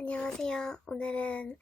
안녕하세요. 오늘은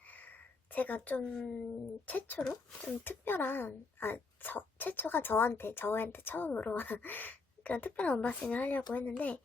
제가 좀 최초로 좀 특별한 아 저, 최초가 저한테 저한테 처음으로 그런 특별한 언박싱을 하려고 했는데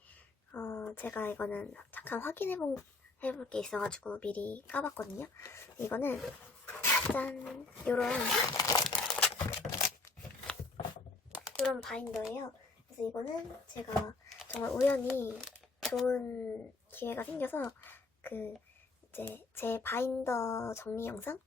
어 제가 이거는 잠깐 확인해 본 해볼 게 있어가지고 미리 까봤거든요. 이거는 짠 요런 요런 바인더예요. 그래서 이거는 제가 정말 우연히 좋은 기회가 생겨서 그 이제 제 바인더 정리 영상,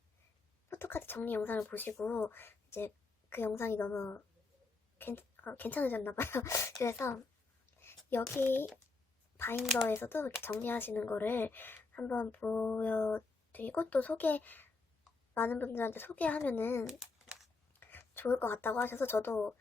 포토카드 정리 영상을 보시고 이제 그 영상이 너무 괜, 어, 괜찮으셨나봐요. 그래서 여기 바인더에서도 이렇게 정리하시는 거를 한번 보여드리고 또 소개 많은 분들한테 소개하면은 좋을 것 같다고 하셔서 저도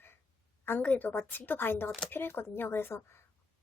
안 그래도 마침 또 바인더가 또 필요했거든요. 그래서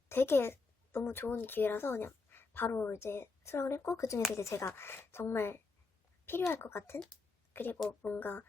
되게 너무 좋은 기회라서 그냥 바로 이제 수락을 했고 그 중에서 이제 제가 정말 필요할 것 같은 그리고 뭔가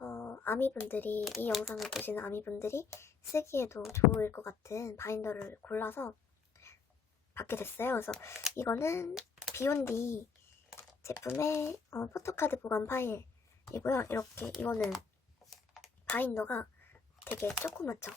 어, 아미분들이 이 영상을 보시는 아미분들이 쓰기에도 좋을 것 같은 바인더를 골라서 받게 됐어요. 그래서 이거는 비욘디 제품의 어, 포토카드 보관 파일이고요. 이렇게 이거는 바인더가 되게 조그맣죠.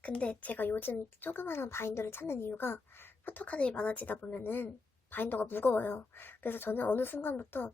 근데 제가 요즘 조그만한 바인더를 찾는 이유가 포토카드가 많아지다 보면은 바인더가 무거워요. 그래서 저는 어느 순간부터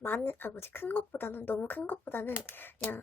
많은 아 뭐지 큰 것보다는 너무 큰 것보다는 그냥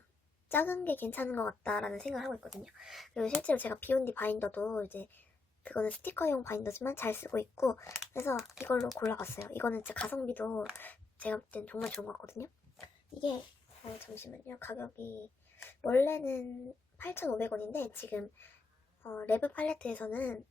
작은 게 괜찮은 것 같다라는 생각을 하고 있거든요. 그리고 실제로 제가 비욘디 바인더도 이제 그거는 스티커용 바인더지만 잘 쓰고 있고 그래서 이걸로 골라봤어요. 이거는 진짜 가성비도 제가 볼 땐 정말 좋은 것 같거든요. 이게 어, 잠시만요. 가격이 원래는 8,500원인데 지금 어, 레브 팔레트에서는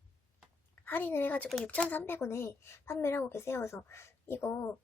할인을 해가지고 6,300원에 판매를 하고 계세요. 그래서 이거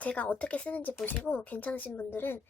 제가 어떻게 쓰는지 보시고 괜찮으신 분들은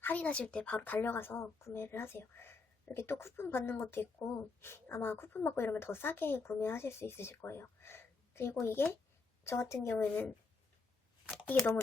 할인하실 때 바로 달려가서 구매를 하세요. 여기 또 쿠폰 받는 것도 있고 아마 쿠폰 받고 이러면 더 싸게 구매하실 수 있으실 거예요. 그리고 이게 저 같은 경우에는 이게 너무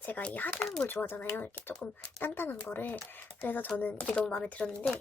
제가 이 하드한 걸 좋아하잖아요. 이렇게 조금 단단한 거를 그래서 저는 이게 너무 마음에 들었는데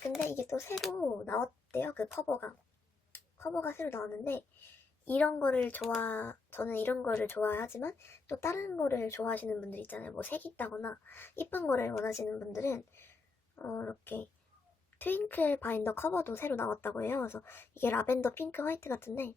근데 이게 또 새로 나왔대요. 그 커버가 커버가 새로 나왔는데 이런 거를 좋아 저는 이런 거를 좋아하지만 또 다른 거를 좋아하시는 분들 있잖아요. 뭐 색 있다거나 이쁜 거를 원하시는 분들은 어, 이렇게 트윙클 바인더 커버도 새로 나왔다고 해요. 그래서 이게 라벤더 핑크 화이트 같은데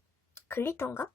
글리터인가?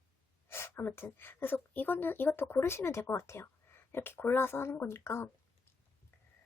아무튼 그래서 이거는 이것도 고르시면 될 것 같아요. 이렇게 골라서 하는 거니까.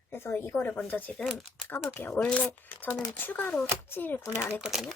그래서 이거를 먼저 지금 까볼게요. 원래 저는 추가로 속지를 구매 안 했거든요.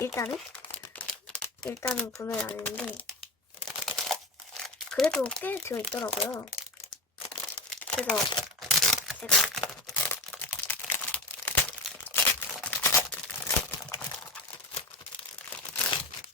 일단은 일단은 구매를 안 했는데 그래도 꽤 들어있더라고요. 그래서 제가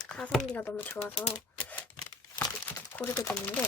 가성비가 너무 좋아서 고르게 됐는데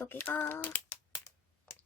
여기가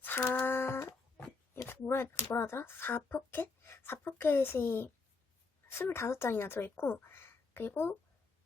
4 이거 뭐라 뭐라 하더라? 4포켓? 4포켓이 25장이나 들어있고 그리고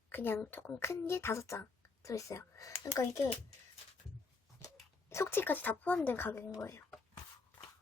그냥 조금 큰게 5장 들어있어요. 그러니까 이게 속지까지 다 포함된 가격인 거예요.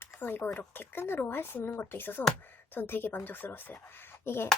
그래서 이거 이렇게 끈으로 할 수 있는 것도 있어서 전 되게 만족스러웠어요. 이게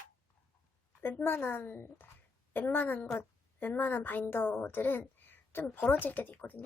웬만한 웬만한 것 웬만한 바인더들은 좀 벌어질 때도 있거든요.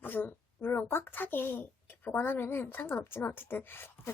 무슨 물론 꽉 차게 보관하면은 상관없지만 어쨌든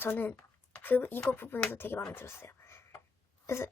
저는 그 이거 부분에서 되게 마음에 들었어요. 그래서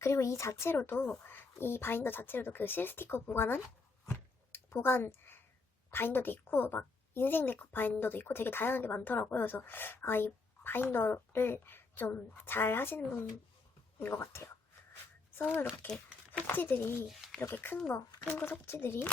그리고 이 자체로도 이 바인더 자체로도 그 실 스티커 보관한 보관 바인더도 있고 막 인생 네컷 바인더도 있고 되게 다양한 게 많더라고요. 그래서 아 이 바인더를 좀 잘 하시는 분인 것 같아요. 그래서 이렇게 속지들이 이렇게 큰 거, 큰 거 속지들이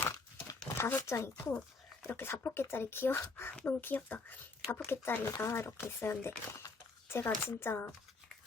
다섯 장 있고 이렇게 4포켓짜리 귀여 너무 귀엽다. 4포켓짜리가 이렇게 있어요. 근데 제가 진짜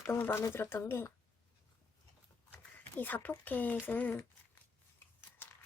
너무 마음에 들었던 게 이 4포켓은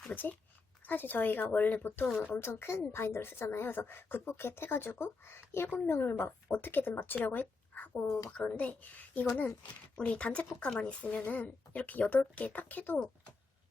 뭐지? 사실 저희가 원래 보통 엄청 큰 바인더를 쓰잖아요. 그래서 9포켓 해가지고 7명을 막 어떻게든 맞추려고 했, 하고 막 그런데 이거는 우리 단체 포카만 있으면은 이렇게 8개 딱 해도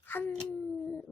한,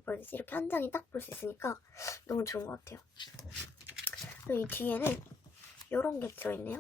되지? 이렇게 한 장이 딱 볼 수 있으니까 너무 좋은 것 같아요. 그리고 이 뒤에는 이런 게 들어있네요.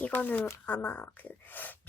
이거는 아마 그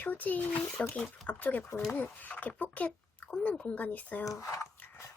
표지 여기 앞쪽에 보면은 이렇게 포켓 꼽는 공간이 있어요.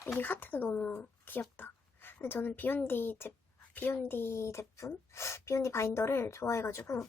이게 하트도 너무 귀엽다. 근데 저는 비욘디 제 비욘디 제품, 비욘디 바인더를 좋아해가지고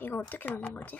이거 어떻게 넣는 거지?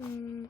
음,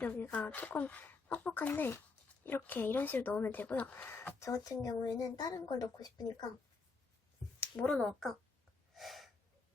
여기가 조금 뻑뻑한데 이렇게 이런 식으로 넣으면 되고요. 저 같은 경우에는 다른 걸 넣고 싶으니까 뭐로 넣을까?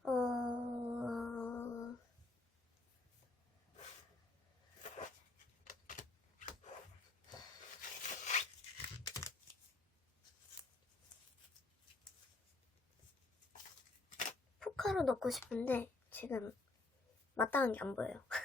어... 포카로 넣고 싶은데 지금 마땅한 게 안 보여요.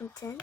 아무튼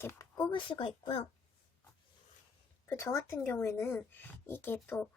이렇게 뽑을 수가 있고요. 그 저 같은 경우에는 이게 또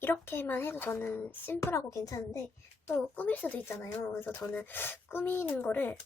이렇게만 해도 저는 심플하고 괜찮은데 또 꾸밀 수도 있잖아요. 그래서 저는 꾸미는 거를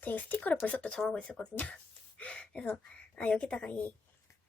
되게 스티커를 벌써부터 정하고 있었거든요. 그래서 아 여기다가 이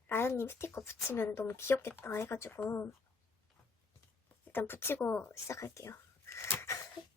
라연님 스티커 붙이면 너무 귀엽겠다 해가지고 일단 붙이고 시작할게요.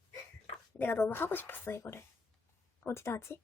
내가 너무 하고 싶었어 이거를 어디다 하지?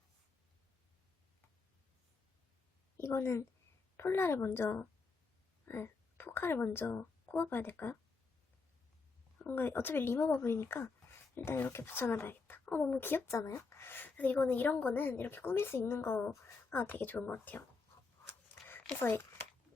이거는 폴라를 먼저 네, 포카를 먼저 꼽아봐야 될까요? 뭔가 어차피 리무버블이니까 일단 이렇게 붙여놔봐야겠다. 어 너무 귀엽잖아요? 그래서 이거는 이런 거는 이렇게 꾸밀 수 있는 거가 되게 좋은 것 같아요. 그래서 이-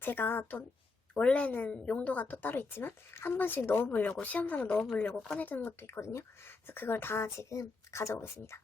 제가 또 원래는 용도가 또 따로 있지만 한 번씩 넣어보려고 시험 삼아 넣어보려고 꺼내주는 것도 있거든요. 그래서 그걸 다 지금 가져오겠습니다.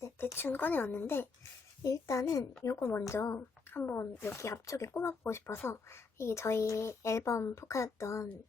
네, 대충 꺼내왔는데 일단은 요거 먼저 한번 여기 앞쪽에 꼽아보고 싶어서 이게 저희 앨범 포카였던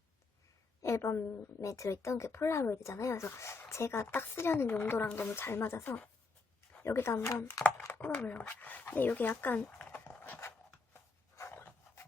앨범에 들어있던 그 폴라로이드잖아요. 그래서 제가 딱 쓰려는 용도랑 너무 잘 맞아서 여기다 한번 꼽아보려고요. 근데 여기 약간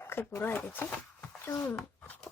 그 뭐라 해야 되지? 좀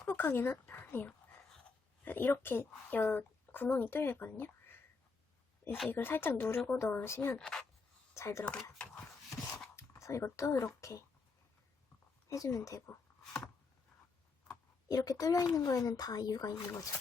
뻑뻑하긴 하- 하네요. 이렇게 여 구멍이 뚫려 있거든요. 그래서 이걸 살짝 누르고 넣으시면 잘 들어가요. 그래서 이것도 이렇게 해주면 되고 이렇게 뚫려 있는 거에는 다 이유가 있는 거죠.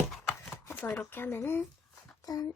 그래서 이렇게 하면은 짠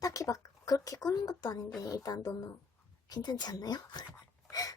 딱히 막 그렇게 꾸민 것도 아닌데 일단 너무 괜찮지 않나요?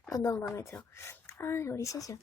난 너무 마음에 들어. 아 우리 시슈.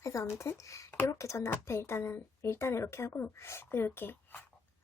그래서 아무튼 이렇게 저는 앞에 일단은 일단 이렇게 하고 그리고 이렇게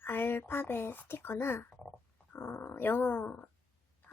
알파벳 스티커나 어, 영어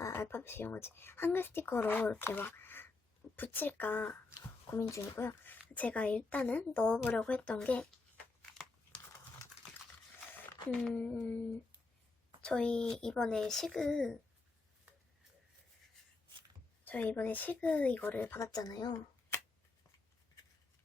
아, 알파벳이 영어지 한글 스티커로 이렇게 막 붙일까 고민 중이고요. 제가 일단은 넣어보려고 했던 게 음, 저희 이번에 시그 저희 이번에 시그 이거를 받았잖아요.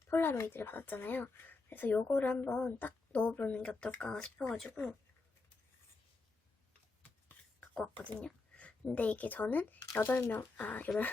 폴라로이드를 받았잖아요. 그래서 요거를 한번 딱 넣어보는 게 어떨까 싶어가지고 갖고 왔거든요. 근데 이게 저는 8명, 아, 8,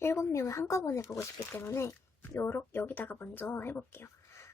7명을 한꺼번에 보고 싶기 때문에 요렇, 여기다가 먼저 해볼게요.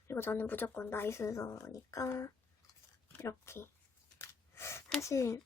그리고 저는 무조건 나이 순서니까 이렇게 사실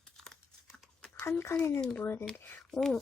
한 칸에는 뭐 해야 되는데 오,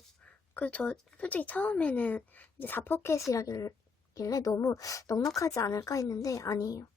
그 저 솔직히 처음에는 이제 4포켓이라길래 너무 넉넉하지 않을까 했는데 아니에요.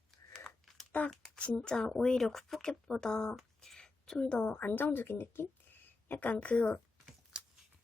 딱 진짜 오히려 9포켓보다 좀 더 안정적인 느낌? 약간 그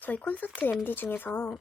저희 콘서트 MD 중에서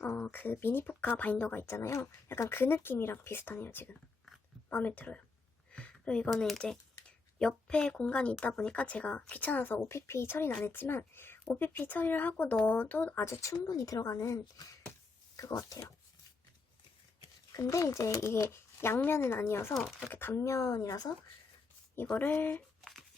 어 그 미니 포카 바인더가 있잖아요. 약간 그 느낌이랑 비슷하네요 지금. 마음에 들어요. 그리고 이거는 이제 옆에 공간이 있다 보니까 제가 귀찮아서 OPP 처리는 안 했지만 OPP 처리를 하고 넣어도 아주 충분히 들어가는 그거 같아요. 근데 이제 이게 양면은 아니어서 이렇게 단면이라서 이거를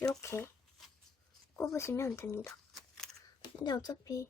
이렇게 꼽으시면 됩니다. 근데 어차피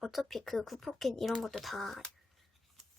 어차피 그 구포켓 이런 것도 다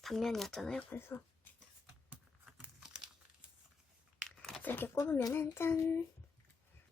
단면이었잖아요. 그래서 이렇게 꼽으면은 짠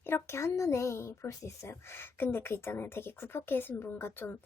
이렇게 한눈에 볼 수 있어요. 근데 그 있잖아요. 되게 구포켓은 뭔가 좀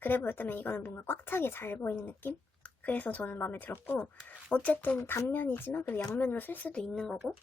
그래 보였다면 이거는 뭔가 꽉 차게 잘 보이는 느낌? 그래서 저는 마음에 들었고 어쨌든 단면이지만 그래도 양면으로 쓸 수도 있는 거고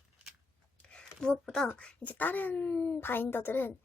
무엇보다 이제 다른 바인더들은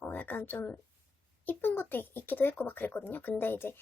어 약간 좀 이쁜 것도 있- 있기도 했고 막 그랬거든요. 근데 이제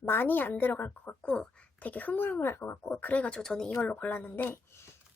많이 안 들어갈 것 같고 되게 흐물흐물할 것 같고 그래가지고 저는 이걸로 골랐는데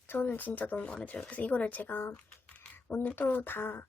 저는 진짜 너무 마음에 들어요. 그래서 이거를 제가 오늘 또 다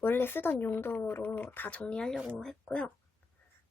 원래 쓰던 용도로 다 정리하려고 했고요.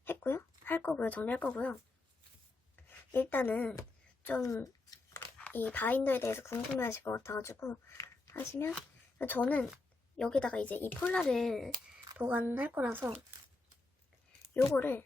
했고요. 할 거고요. 정리할 거고요. 일단은 좀 이 바인더에 대해서 궁금해하실 것 같아가지고 하시면 저는 여기다가 이제 이 폴라를 보관할 거라서 요거를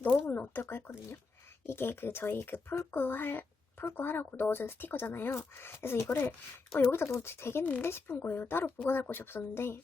넣어보면 어떨까 했거든요. 이게 그 저희 그 폴코 할 폴코 하라고 넣어준 스티커잖아요. 그래서 이거를 어, 여기다 넣어도 되겠는데 싶은 거예요. 따로 보관할 곳이 없었는데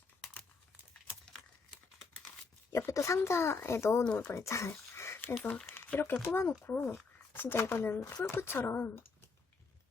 옆에 또 상자에 넣어놓을 뻔했잖아요. 그래서 이렇게 꼽아놓고 진짜 이거는 폴크처럼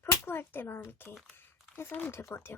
폴크 할 때만 이렇게 해서 하면 될 것 같아요.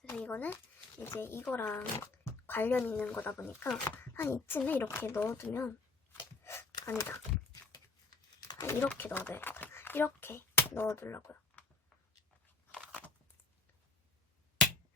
그래서 이거는 이제 이거랑 관련 있는 거다 보니까 한 이쯤에 이렇게 넣어두면 아니다. 한 이렇게 넣어둬야겠다. 이렇게 넣어두려고요.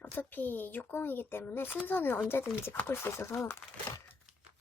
어차피 60이기 때문에 순서는 언제든지 바꿀 수 있어서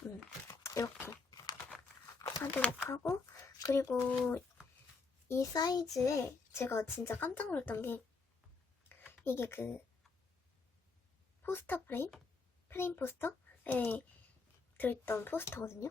음, 이렇게 하도록 하고 그리고 이 사이즈에 제가 진짜 깜짝 놀랐던 게 이게 그 포스터 프레임? 프레임 포스터에 들어있던 포스터거든요.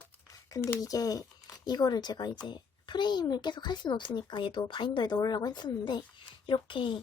근데 이게 이거를 제가 이제 프레임을 계속 할 수는 없으니까 얘도 바인더에 넣으려고 했었는데 이렇게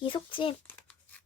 이속지에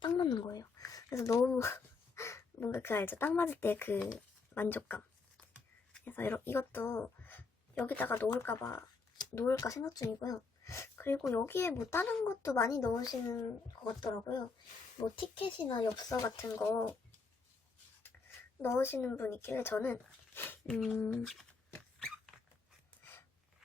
딱 맞는 거예요. 그래서 너무 뭔가 그 알죠? 딱 맞을 때 그 만족감. 그래서 이러, 이것도 여기다가 놓을까봐 놓을까 생각 중이고요. 그리고 여기에 뭐 다른 것도 많이 넣으시는 것 같더라고요. 뭐 티켓이나 엽서 같은 거 넣으시는 분 있길래 저는 음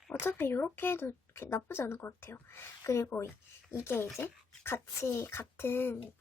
어차피 이렇게 해도 나쁘지 않을 것 같아요. 그리고 이- 이게 이제 같이 같은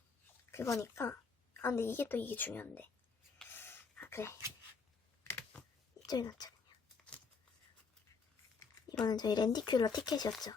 그거니까 아 근데 이게 또 이게 중요한데 아 그래 넣자 그냥 이거는 저희 랜디큘러 티켓이었죠.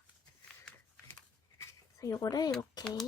그래서 요거를 이렇게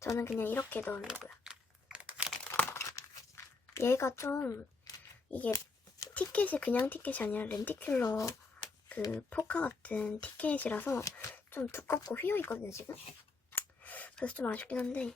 저는 그냥 이렇게 넣으려고요. 얘가 좀 이게 티켓이 그냥 티켓이 아니라 렌티큘러 그 포카 같은 티켓이라서 좀 두껍고 휘어 있거든요 지금. 그래서 좀 아쉽긴 한데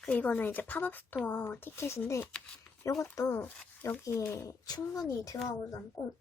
그 이거는 이제 팝업 스토어 티켓인데 이것도 여기에 충분히 들어가고 남고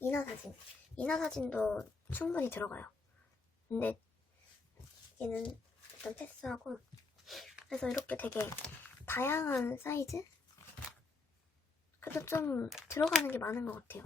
이나 사진 이나 사진도 충분히 들어가요. 근데 얘는 일단 패스하고 그래서 이렇게 되게 다양한 사이즈? 그래도 좀 들어가는 게 많은 것 같아요.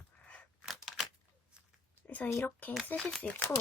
그래서 이렇게 쓰실 수 있고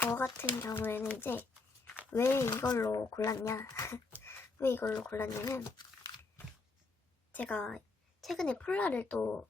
저 같은 경우에는 이제 왜 이걸로 골랐냐 왜 이걸로 골랐냐면 제가 최근에 폴라를 또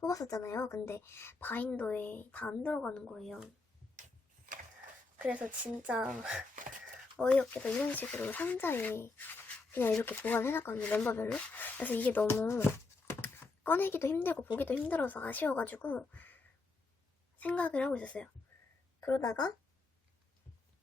뽑았었잖아요. 근데 바인더에 다 안 들어가는 거예요. 그래서 진짜 어이없게도 이런 식으로 상자에 그냥 이렇게 보관해놨거든요. 멤버별로. 그래서 이게 너무 꺼내기도 힘들고 보기도 힘들어서 아쉬워가지고 생각을 하고 있었어요. 그러다가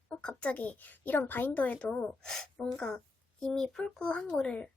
어, 갑자기 이런 바인더에도 뭔가 이미 풀꾸한 거를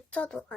붙여도 아,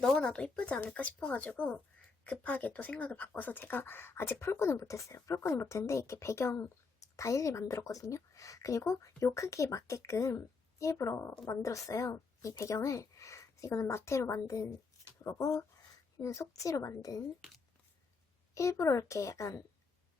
넣어놔도 이쁘지 않을까 싶어가지고 급하게 또 생각을 바꿔서 제가 아직 풀꾸는 못했어요. 풀꾸는 못했는데 이렇게 배경 다 일일이 만들었거든요. 그리고 요 크기에 맞게끔 일부러 만들었어요. 이 배경을. 이거는 마테로 만든 거고, 이는 속지로 만든. 일부러 이렇게 약간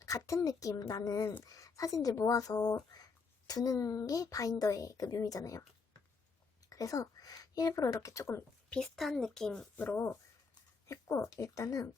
같은 느낌 나는 사진들 모아서 두는 게 바인더의 그 묘미잖아요. 그래서 일부러 이렇게 조금 비슷한 느낌으로 했고, 일단은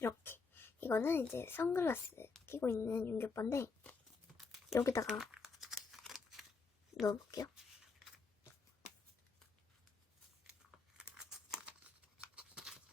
이렇게. 이거는 이제 선글라스 끼고 있는 윤규빠인데 여기다가 넣어볼게요.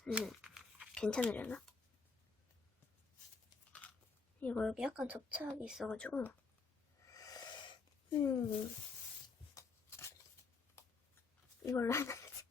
음, 괜찮으려나? 이거 여기 약간 접착이 있어가지고 음 이걸로 하나 가지.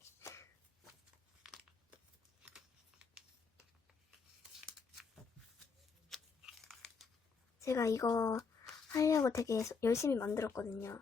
제가 이거 하려고 되게 열심히 만들었거든요.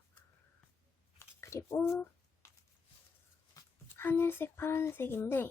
그리고 하늘색, 파란색인데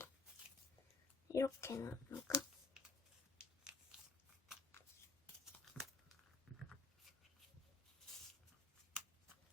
이렇게 나올까?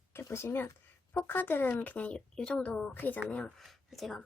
이렇게 보시면 포카들은 그냥 이, 이 정도 크기잖아요. 그래서 제가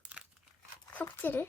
속지를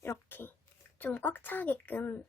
이렇게 좀 꽉 차게끔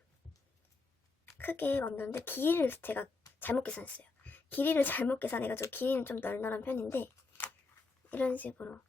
크게 만드는데 길이를 제가 잘못 계산했어요. 길이를 잘못 계산해가지고 길이는 좀 널널한 편인데 이런 식으로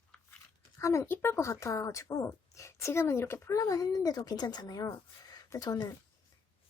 하면 이쁠 것 같아가지고 지금은 이렇게 폴라만 했는데도 괜찮잖아요. 근데 저는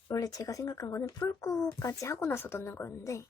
원래 제가 생각한 거는 폴구까지 하고 나서 넣는 거였는데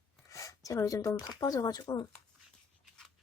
제가 요즘 너무 바빠져가지고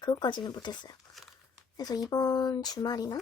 그것까지는 못했어요. 그래서 이번 주말이나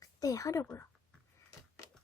그때 하려고요.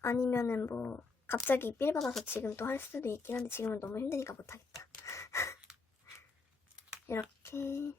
아니면은 뭐 갑자기 삘 받아서 지금 또 할 수도 있긴 한데 지금은 너무 힘드니까 못하겠다. 이렇게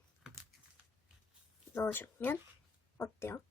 넣어주면 어때요?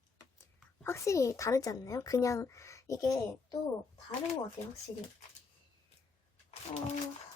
확실히 다르지 않나요? 그냥 이게 또 다른 것 같아요, 확실히. 어...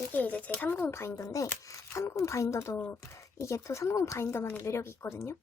이게 이제 제 30 바인더인데 30 바인더도 이게 또 30 바인더만의 매력이 있거든요.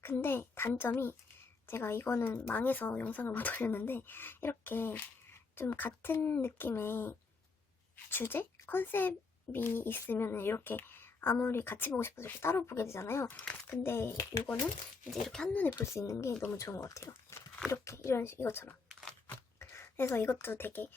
근데 단점이 제가 이거는 망해서 영상을 못 올렸는데 이렇게 좀 같은 느낌의 주제? 컨셉이 있으면 이렇게 아무리 같이 보고 싶어도 이렇게 따로 보게 되잖아요. 근데 이거는 이제 이렇게 한눈에 볼 수 있는 게 너무 좋은 것 같아요. 이렇게 이런 식 이것처럼. 그래서 이것도 되게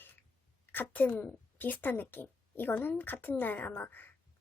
같은 비슷한 느낌. 이거는 같은 날 아마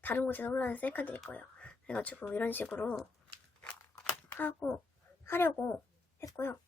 다른 곳에서 올라온 셀카들일 거예요. 그래가지고 이런 식으로 하고 하려고 했고요.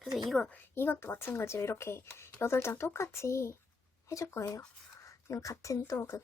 그래서 이거 이것도 마찬가지로 이렇게 8장 똑같이 해줄 거예요. 이거 같은 또 그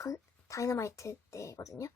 다이너마이트 때거든요.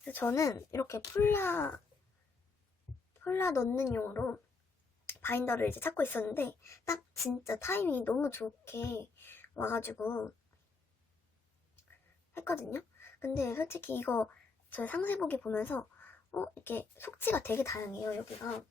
그래서 저는 이렇게 폴라 폴라 넣는 용으로 바인더를 이제 찾고 있었는데 딱 진짜 타이밍이 너무 좋게 와가지고 했거든요. 근데 솔직히 이거 저 상세보기 보면서 어 이렇게 속지가 되게 다양해요 여기가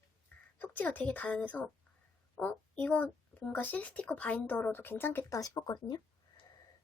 속지가 되게 다양해서 어 이거 뭔가 실 스티커 바인더로도 괜찮겠다 싶었거든요.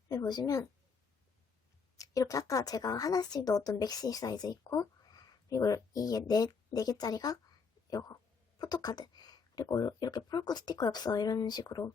여기 보시면 이렇게 아까 제가 하나씩 넣었던 맥시 사이즈 있고 그리고 이게 네, 네 개짜리가 이거 포토카드 그리고 이렇게 폴크 스티커 엽서 이런 식으로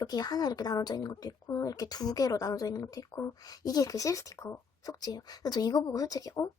여기 하나 이렇게 나눠져 있는 것도 있고 이렇게 두 개로 나눠져 있는 것도 있고 이게 그 실 스티커 속지예요. 그래서 저 이거 보고 솔직히 어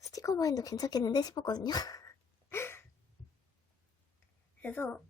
스티커 바인더 괜찮겠는데 싶었거든요. 그래서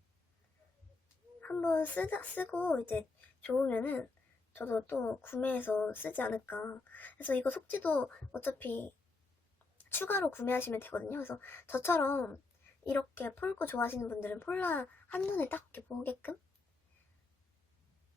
한번 쓰다 쓰고 이제 좋으면은 저도 또 구매해서 쓰지 않을까. 그래서 이거 속지도 어차피 추가로 구매하시면 되거든요. 그래서 저처럼 이렇게 폴고 좋아하시는 분들은 폴라 한눈에 딱 이렇게 보게끔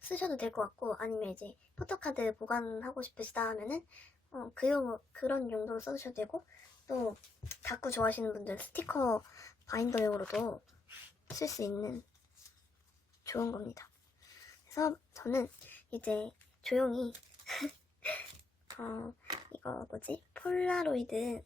쓰셔도 될 것 같고 아니면 이제 포토카드 보관하고 싶으시다 하면은 어, 그 용, 그런 용도로 써주셔도 되고 또 다꾸 좋아하시는 분들 스티커 바인더용으로도 쓸 수 있는 좋은 겁니다. 그래서 저는 이제 조용히 어 이거 뭐지 폴라로이드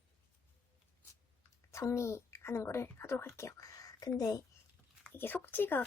정리하는 거를 하도록 할게요. 근데 이게 속지가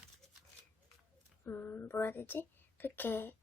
음 뭐라 해야 되지? 그렇게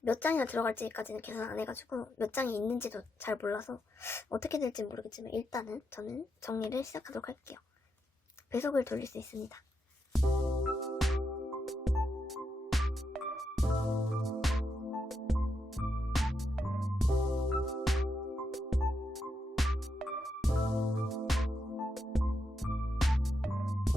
몇 장이나 들어갈지까지는 계산 안 해가지고 몇 장이 있는지도 잘 몰라서 어떻게 될지 모르겠지만 일단은 저는 정리를 시작하도록 할게요. 배속을 돌릴 수 있습니다.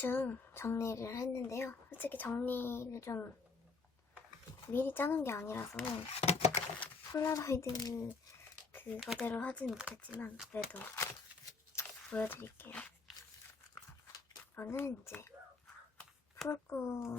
대충 정리를 했는데요. 솔직히 정리를 좀 미리 짜놓은 게 아니라서 폴라로이드 그거대로 하진 못했지만 그래도 보여드릴게요. 이거는 이제 풀고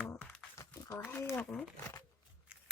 이거 하려고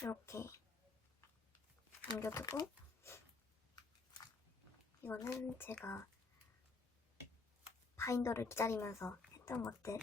이렇게 남겨두고 이거는 제가 바인더를 기다리면서 했던 것들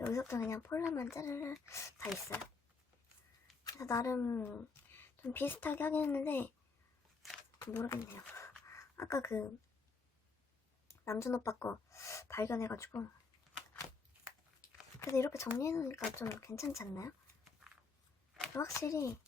여기서부터 그냥 폴라만 짜르르 다 있어요 그래서 나름 좀 비슷하게 하긴 했는데 모르겠네요 아까 그 남준 오빠 거 발견해가지고 그래도 이렇게 정리해놓으니까 좀 괜찮지 않나요? 확실히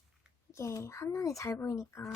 이게 한눈에 잘 보이니까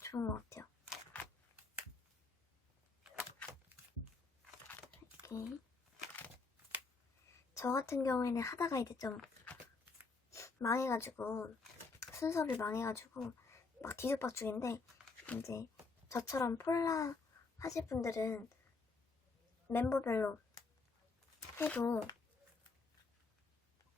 좋은 것 같아요. 이렇게 저 같은 경우에는 하다가 이제 좀 망해가지고 순서를 망해가지고 막 뒤죽박죽인데 이제 저처럼 폴라 하실 분들은 멤버별로 해도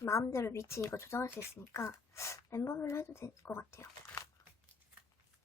마음대로 위치 이거 조정할 수 있으니까 멤버별로 해도 될 것 같아요.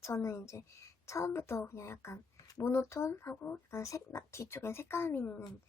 저는 이제 처음부터 그냥 약간 모노톤하고 약간 색, 나- 뒤쪽엔 색감 있는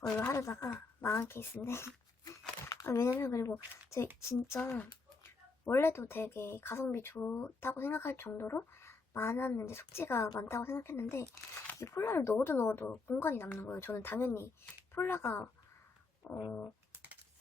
걸로 하려다가 망한 케이스인데 아, 왜냐면 그리고 제 진짜 원래도 되게 가성비 좋다고 생각할 정도로 많았는데 속지가 많다고 생각했는데 이 폴라를 넣어도 넣어도 공간이 남는 거예요. 저는 당연히 폴라가 어,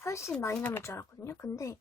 훨씬 많이 남을 줄 알았거든요. 근데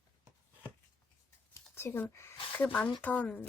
지금 그 많던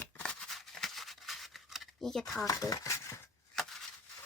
이게 다 그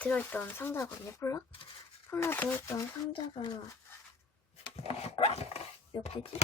들어있던 상자거든요. 폴라? 폴라 들어있던 상자가 몇 개지?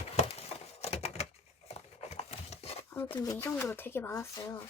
아무튼 근데 이 정도로 되게 많았어요.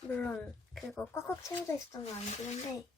물론 그거 꽉꽉 채워져 있었던 건 아니긴 한데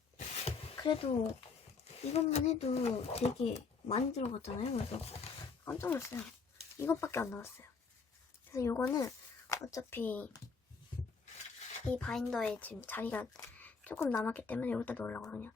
그래도 이것만 해도 되게 많이 들어갔잖아요. 그래서 깜짝 놀랐어요. 이것밖에 안 나왔어요. 그래서 요거는 어차피 이 바인더에 지금 자리가 조금 남았기 때문에 여기다 넣으려고 그냥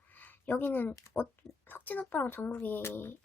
여기는 어, 석진 오빠랑 정국이가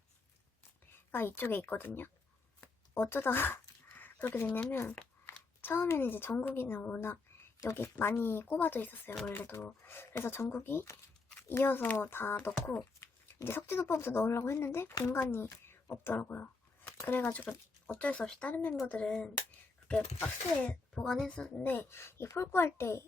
이쪽에 있거든요. 어쩌다가 그렇게 됐냐면 처음에는 이제 정국이는 워낙 여기 많이 꼽아져 있었어요 원래도 그래서 정국이 이어서 다 넣고 이제 석진 오빠부터 넣으려고 했는데 공간이 없더라고요. 그래가지고 어쩔 수 없이 다른 멤버들은 그렇게 박스에 보관했었는데 이 폴고 할 때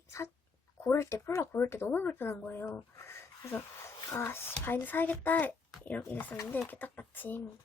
고를 때 폴라 고를 때 너무 불편한 거예요. 그래서 아씨 바인드 사야겠다 이렇게 이랬었는데 이렇게 딱 마침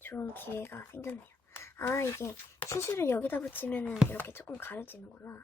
좋은 기회가 생겼네요. 아 이게 슈슈를 여기다 붙이면은 이렇게 조금 가려지는구나.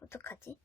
어떡하지?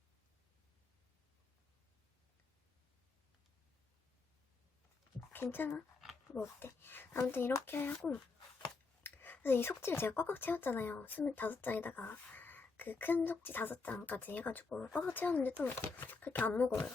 괜찮아? 뭐 어때? 아무튼 이렇게 하고 그래서 이 속지를 제가 꽉꽉 채웠잖아요. 25장에다가 그 큰 속지 5장까지 해가지고 꽉꽉 채웠는데도 그렇게 안 무거워요.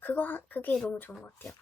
그거 하- 그게 너무 좋은 것 같아요.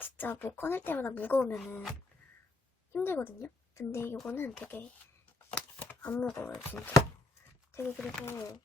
진짜 뭐 꺼낼 때마다 무거우면은 힘들거든요. 근데 이거는 되게 안 무거워요, 진짜. 되게 그리고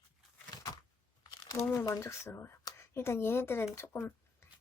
너무 만족스러워요. 일단 얘네들은 조금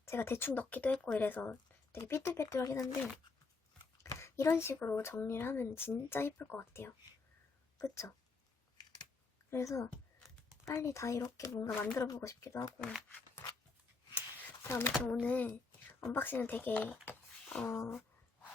제가 대충 넣기도 했고 이래서 되게 삐뚤빼뚤하긴 한데 이런 식으로 정리를 하면 진짜 예쁠 것 같아요. 그쵸? 그래서 빨리 다 이렇게 뭔가 만들어 보고 싶기도 하고 자, 아무튼 오늘 언박싱은 되게 어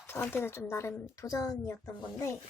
저한테는 좀 나름 도전이었던 건데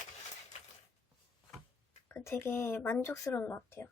그 되게 만족스러운 것 같아요.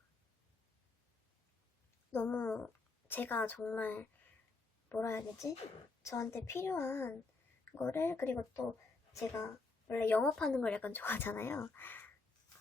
너무 제가 정말 뭐라 해야 되지? 저한테 필요한 거를 그리고 또 제가 원래 영업하는 걸 약간 좋아하잖아요.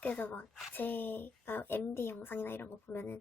그래서 막 제가 MD 영상이나 이런 거 보면은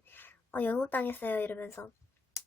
어, 영업당했어요 이러면서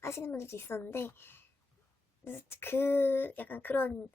하시는 분들도 있었는데 그 약간 그런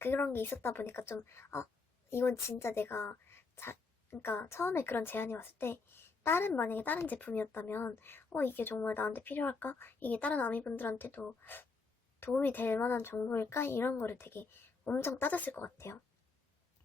그런 게 있었다 보니까 좀 아 이건 진짜 내가 자 그러니까 처음에 그런 제안이 왔을 때 다른 만약에 다른 제품이었다면 어 이게 정말 나한테 필요할까 이게 다른 아미분들한테도 도움이 될 만한 정보일까 이런 거를 되게 엄청 따졌을 것 같아요.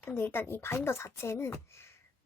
근데 일단 이 바인더 자체는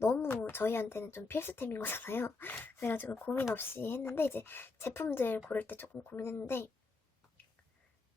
너무 저희한테는 좀 필수템인 거잖아요. 그래가지고 고민 없이 했는데 이제 제품들 고를 때 조금 고민했는데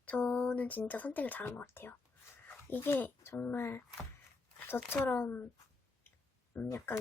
저는 진짜 선택을 잘한 것 같아요. 이게 정말 저처럼 음, 약간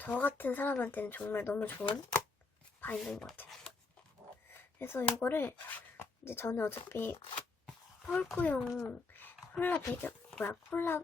저 같은 사람한테는 정말 너무 좋은 바인더인 것 같아요. 그래서 이거를 이제 저는 어차피 폴크용 콜라 배경 뭐야 콜라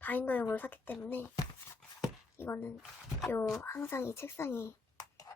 바인더용으로 샀기 때문에 이거는 요 항상 이 책상에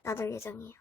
놔둘 예정이에요.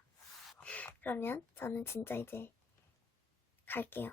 그러면 저는 진짜 이제 갈게요.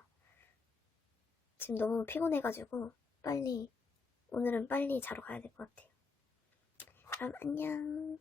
지금 너무 피곤해가지고 빨리 오늘은 빨리 자러 가야 될 것 같아요. 그럼 안녕.